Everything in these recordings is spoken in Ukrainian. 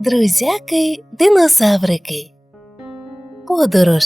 Друзяки динозаврики. Подорож.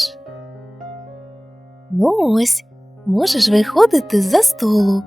Ну ось, можеш виходити за столу,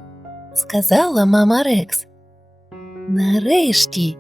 сказала мама Рекс. Нарешті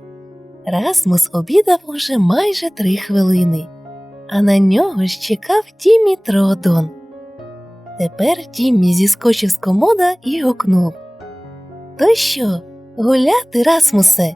Расмус обідав уже майже три хвилини, а на нього ж чекав Тіммі Тродон. Тепер Тіммі зіскочив з комода і гукнув То що, гуляти, Расмусе?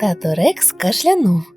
Тато Рекс кашлянув.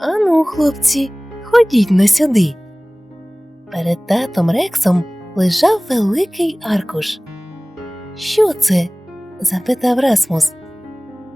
Ану, хлопці, ходіть на сюди. Перед татом Рексом лежав великий аркуш. Що це? запитав Расмус.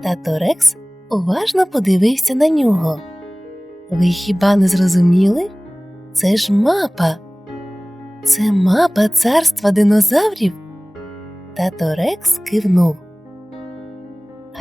Тато Рекс уважно подивився на нього. Ви хіба не зрозуміли? Це ж мапа. Це мапа царства динозаврів? Тато Рекс кивнув.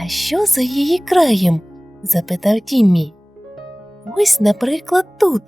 А що за її краєм? запитав Тіммі. Ось, наприклад, тут.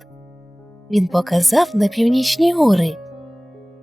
Він показав на північні гори.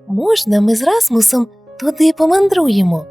Можна ми з Расмусом туди помандруємо?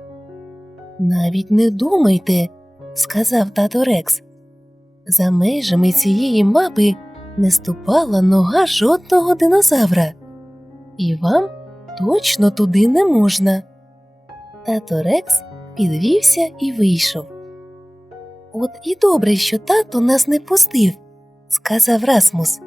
Навіть не думайте, сказав тато Рекс. За межами цієї мапи не ступала нога жодного динозавра, і вам точно туди не можна. Тато Рекс підвівся і вийшов. От і добре, що тато нас не пустив, сказав Расмус.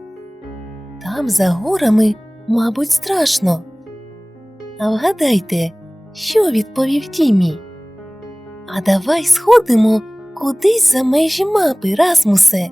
Там за горами, мабуть, страшно. А вгадайте, що відповів Тімі? А давай сходимо кудись за межі мапи, Расмусе.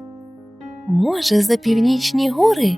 Може, за північні гори?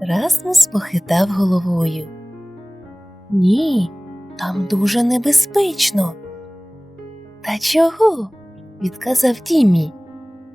Расмус похитав головою. Ні, там дуже небезпечно. Та чого? Відказав Тімі.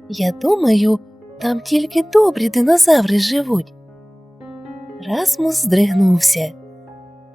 Я думаю, там тільки добрі динозаври живуть. Расмус здригнувся.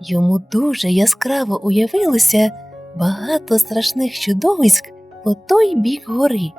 Йому дуже яскраво уявилося багато страшних чудовиськ по той бік гори.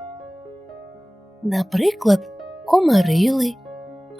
Наприклад, комарили,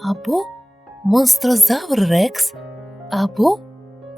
або монстрозавр Рекс, або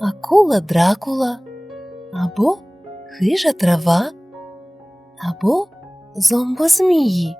акула Дракула, або хижа трава, або зомбозмії.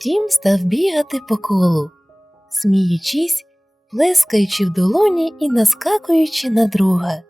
Тім став бігати по колу, сміючись, плескаючи в долоні і наскакуючи на друга.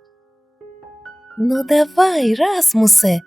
Ну, давай, Расмусе,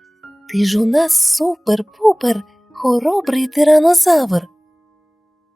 ти ж у нас супер-пупер хоробрий тиранозавр.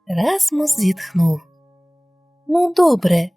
Расмус зітхнув. Ну, добре,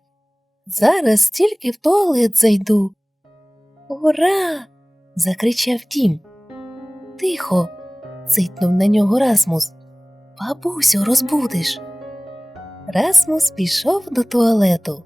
зараз тільки в туалет зайду. Ура! закричав Тім. Тихо, цитнув на нього Расмус. Бабусю, розбудиш. Расмус пішов до туалету.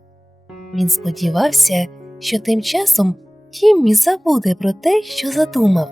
Він сподівався, що тим часом Тіммі забуде про те, що задумав.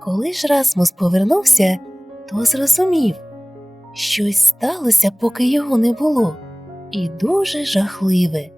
Коли ж Расмус повернувся, то зрозумів, щось сталося, поки його не було, і дуже жахливе.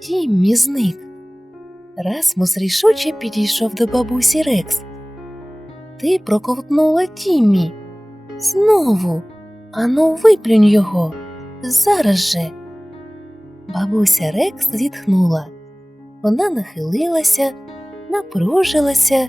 Тіммі зник. Расмус рішуче підійшов до бабусі Рекс. Ти проковтнула Тіммі. Знову. Ану, виплюнь його. Зараз же. Бабуся Рекс зітхнула. Вона нахилилася, напружилася,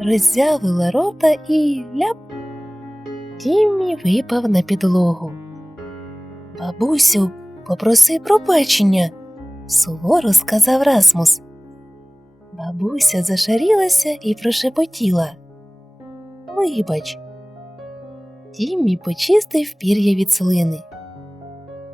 роззявила рота і ляп. Тіммі випав на підлогу. Бабусю, попроси пробачення, суворо сказав Расмус. Бабуся зашарілася і прошепотіла. Вибач. Тіммі почистив пір'я від слини.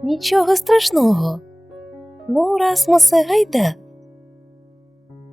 Нічого страшного. Ну, Расмусе, гайда.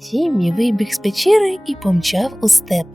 Тіммі вибіг з печери і помчав у степ.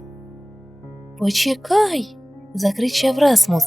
Почекай. закричав Расмус.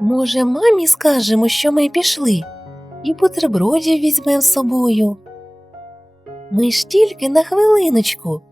Може, мамі скажемо, що ми пішли, і бутербродів візьмем з собою. Ми ж тільки на хвилиночку,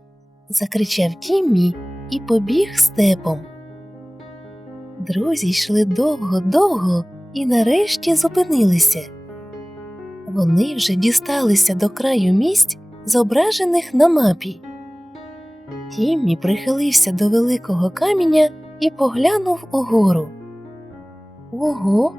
закричав Тіммі і побіг степом. Друзі йшли довго-довго і нарешті зупинилися. Вони вже дісталися до краю місць, зображених на мапі. Тіммі прихилився до великого каменя і поглянув угору. Ого,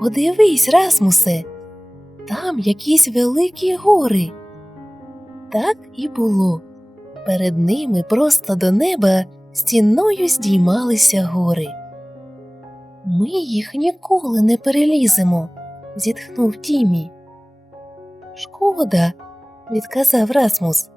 подивись, Расмусе, там якісь великі гори. Так і було. Перед ними просто до неба стіною здіймалися гори. Ми їх ніколи не переліземо, зітхнув Тімі. Шкода, відказав Расмус,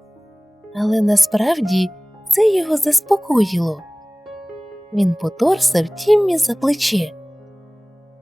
але насправді це його заспокоїло. Він поторсав Тіммі за плече.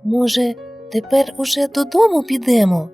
Може, тепер уже додому підемо?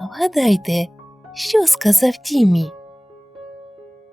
Вгадайте, що сказав Тіммі?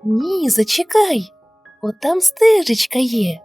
Ні, зачекай, от там стежечка є.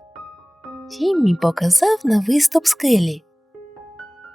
Тіммі показав на виступ скелі.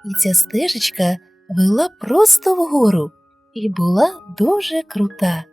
І ця стежечка вела просто вгору і була дуже крута.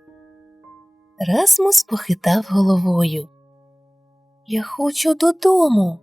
Расмус похитав головою. Я хочу додому.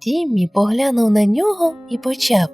Тіммі поглянув на нього і почав.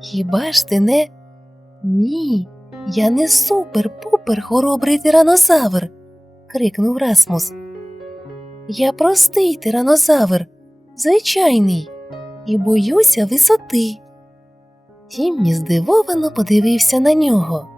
Хіба ж ти не? Ні, я не супер-пупер хоробрий тиранозавр. Крикнув Расмус. Я простий тиранозавр, звичайний, і боюся висоти. Тіммі здивовано подивився на нього.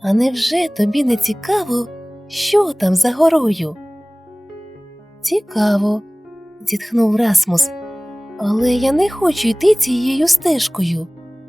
А невже тобі не цікаво, що там за горою? Цікаво, зітхнув Расмус, але я не хочу йти цією стежкою.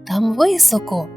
Там високо.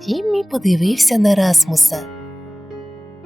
Тіммі подивився на Расмуса.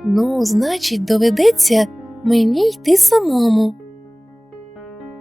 Ну, значить, доведеться мені йти самому.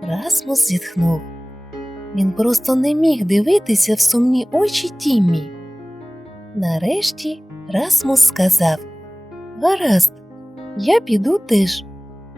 Расмус зітхнув. Він просто не міг дивитися в сумні очі Тіммі. Нарешті Расмус сказав Гаразд, я піду теж,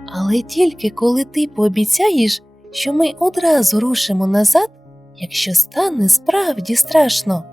але тільки коли ти пообіцяєш, що ми одразу рушимо назад, якщо стане справді страшно.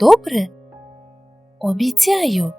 Добре? Обіцяю,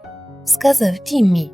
сказав Тіммі.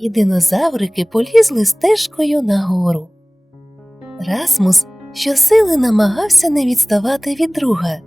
І динозаврики полізли стежкою нагору. Расмус щосили намагався не відставати від друга.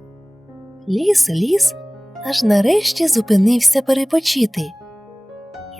Ліс, ліс, аж нарешті зупинився перепочити.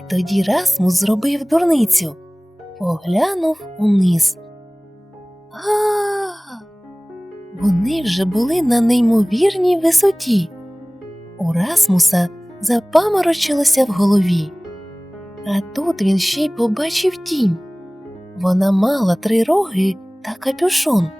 І тоді Расмус зробив дурницю, поглянув униз. А, вони вже були на неймовірній висоті. У Расмуса запаморочилося в голові. А тут він ще й побачив тінь. Вона мала три роги та капюшон.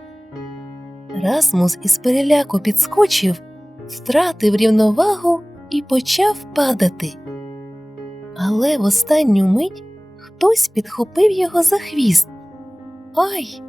Расмус із переляку підскочив, втратив рівновагу і почав падати. Але в останню мить хтось підхопив його за хвіст. Ай!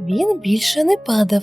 Він більше не падав.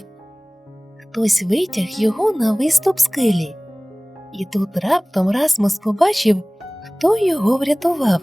Хтось витяг його на виступ скелі. І тут раптом Расмус побачив, хто його врятував.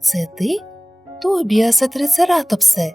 Це ти, Тобіасе Трицератопсе?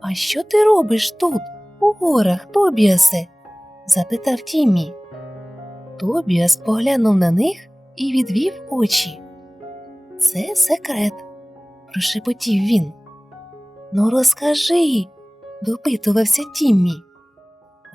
А що ти робиш тут, у горах, Тобіасе? запитав Тіммі. Тобіас поглянув на них і відвів очі. Це секрет, прошепотів він. Ну, розкажи, допитувався Тіммі.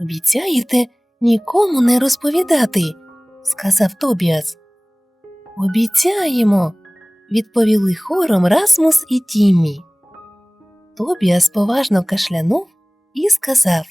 Обіцяєте нікому не розповідати, сказав Тобіас. Обіцяємо, відповіли хором Расмус і Тіммі. Тобіас поважно кашлянув і сказав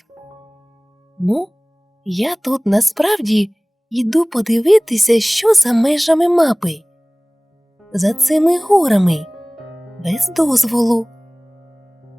Ну, я тут насправді йду подивитися, що за межами мапи. За цими горами, без дозволу.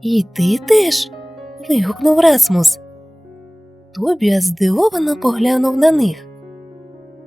І ти теж. вигукнув Расмус. Тобіас здивовано поглянув на них.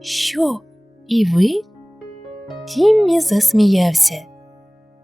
Що, і ви? Тіммі засміявся.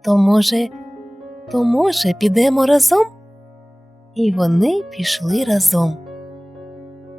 То, може, то, може, підемо разом? І вони пішли разом.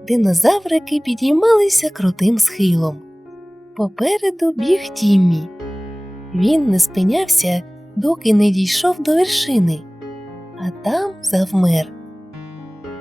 Динозаврики підіймалися крутим схилом. Попереду біг Тіммі. Він не спинявся, доки не дійшов до вершини, а там завмер.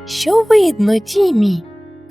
Що видно, Тіммі?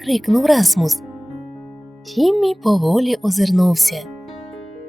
крикнув Расмус. Тіммі поволі озирнувся.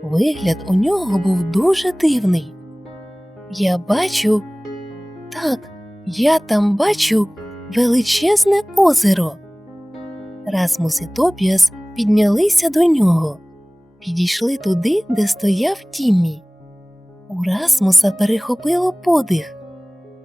Вигляд у нього був дуже дивний. Я бачу, так, я там бачу величезне озеро. Расмус і Тобіас піднялися до нього, підійшли туди, де стояв Тіммі. У Расмуса перехопило подих.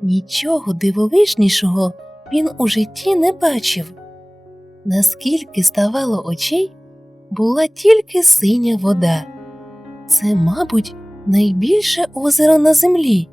Нічого дивовижнішого він у житті не бачив. Наскільки ставало очей, була тільки синя вода. Це, мабуть, найбільше озеро на землі,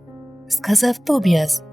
сказав Тобіас.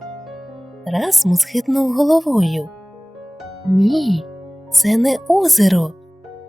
Расмус хитнув головою. Ні, це не озеро,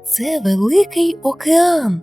це великий океан.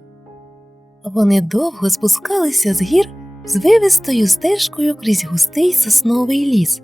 Вони довго спускалися з гір звивистою стежкою крізь густий сосновий ліс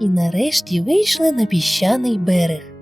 і нарешті вийшли на піщаний берег.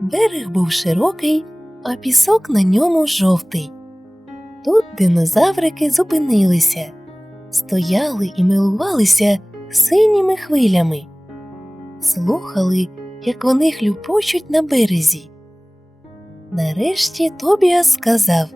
Берег був широкий, а пісок на ньому жовтий. Тут динозаврики зупинилися, стояли і милувалися синіми хвилями, слухали, як вони хлюпочуть на березі. Нарешті Тобіас сказав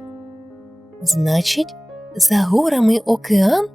Значить, за горами океан?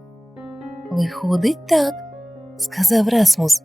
Виходить так, сказав Расмус.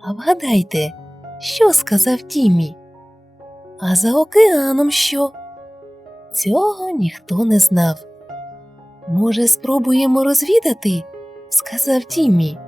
А вгадайте, що сказав Тіммі? А за океаном що? Цього ніхто не знав. Може, спробуємо розвідати? сказав Тіммі.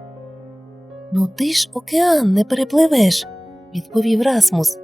Ну ти ж океан не перепливеш, відповів Расмус.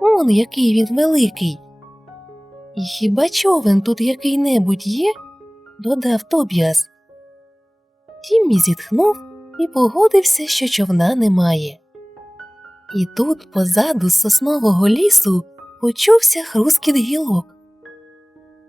Он який він великий. І хіба човен тут який небудь є? додав Тобіас. Тіммі зітхнув і погодився, що човна немає. І тут позаду з соснового лісу почувся хрускіт гілок.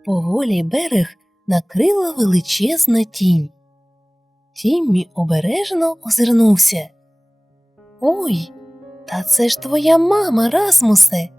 Поволі берег накрила величезна тінь. Тіммі обережно озирнувся. Ой, та це ж твоя мама, Расмусе.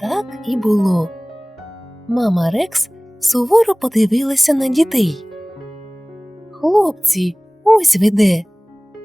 Так і було. Мама Рекс суворо подивилася на дітей. Хлопці, ось ви де.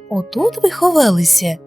Отут ви ховалися.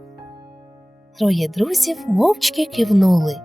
Троє друзів мовчки кивнули.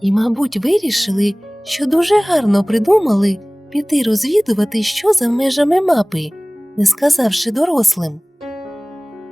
І, мабуть, вирішили, що дуже гарно придумали піти розвідувати, що за межами мапи, не сказавши дорослим.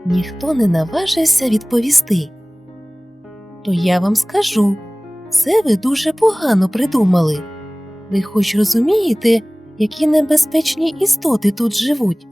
Ніхто не наважився відповісти. То я вам скажу, це ви дуже погано придумали. Ви хоч розумієте, які небезпечні істоти тут живуть?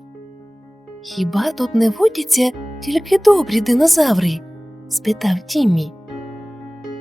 Хіба тут не водяться тільки добрі динозаври? спитав Тіммі.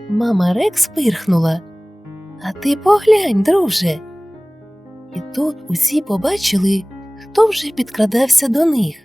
Мама Рекс пирхнула. А ти поглянь, друже. І тут усі побачили, хто вже підкрадався до них.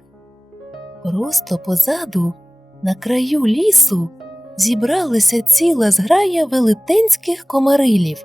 Просто позаду, на краю лісу, зібралася ціла зграя велетенських комарилів,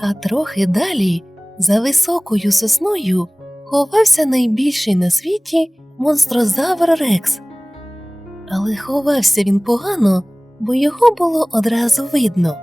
а трохи далі, за високою сосною, ховався найбільший на світі монстрозавр Рекс. Але ховався він погано, бо його було одразу видно.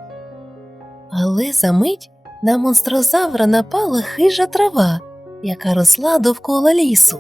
Але за мить на монстрозавра напала хижа трава, яка росла довкола лісу.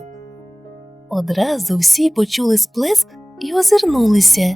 Одразу всі почули сплеск і озирнулися.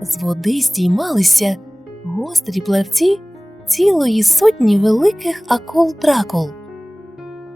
З води здіймалися гострі плавці цілої сотні великих акул дракул.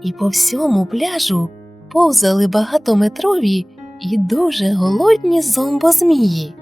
І по всьому пляжу повзали багатометрові і дуже голодні зомбозмії.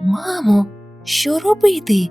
Мамо, що робити?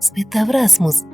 Спитав Расмус.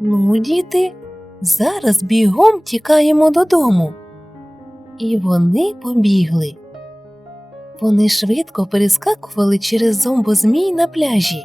Ну, діти, зараз бігом тікаємо додому. І вони побігли. Вони швидко перескакували через зомбозмій на пляжі,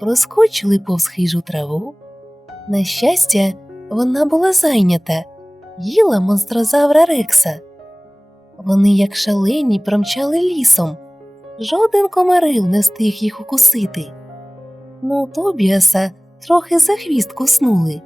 проскочили повз хижу траву. На щастя, вона була зайнята, їла монстрозавра Рекса. Вони, як шалені, промчали лісом. Жоден комарил не встиг їх укусити. Ну, Тобіаса трохи за хвіст куснули,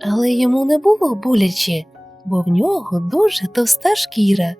але йому не було боляче, бо в нього дуже товста шкіра.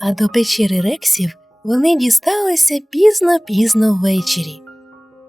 А до печери рексів вони дісталися пізно-пізно ввечері.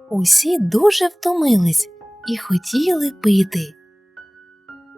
Усі дуже втомились і хотіли пити.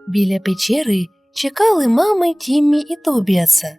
Біля печери чекали мами Тіммі і Тобіаса.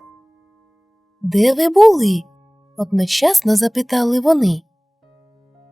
Де ви були? одночасно запитали вони.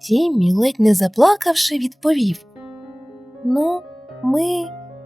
Тіммі, ледь не заплакавши, відповів Ну, ми,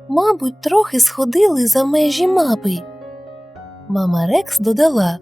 мабуть, трохи сходили за межі мапи. Мама Рекс додала,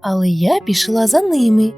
але я пішла за ними.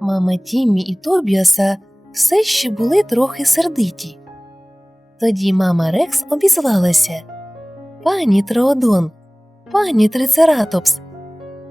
Мама Тіммі і Тобіаса все ще були трохи сердиті. Тоді мама Рекс обізвалася Пані Троодон, пані Трицератопс,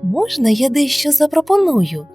можна я дещо запропоную?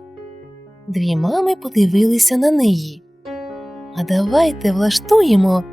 Дві мами подивилися на неї. А давайте влаштуємо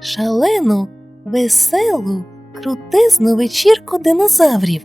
шалену, веселу, крутезну вечірку динозаврів.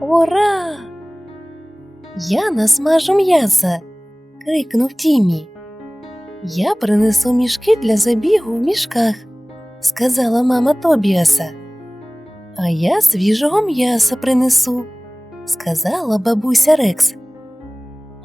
Ура! Я насмажу м'яса. крикнув Тімі. Я принесу мішки для забігу в мішках, сказала мама Тобіаса. А я свіжого м'яса принесу, сказала бабуся Рекс.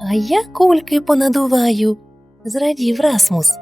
А я кульки понадуваю, зрадів Расмус.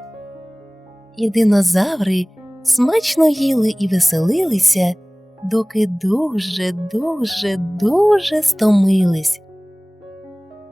І динозаври смачно їли і веселилися, доки дуже, дуже, дуже стомились.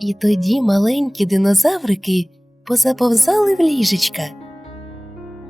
І тоді маленькі динозаврики позаповзали в ліжечка.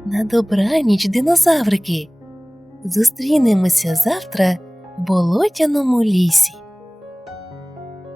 На добраніч, динозаврики. Зустрінемося завтра в болотяному лісі.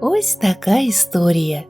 Ось така історія.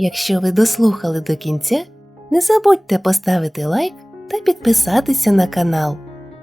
Якщо ви дослухали до кінця, не забудьте поставити лайк та підписатися на канал.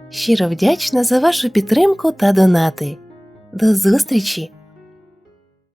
Щиро вдячна за вашу підтримку та донати. До зустрічі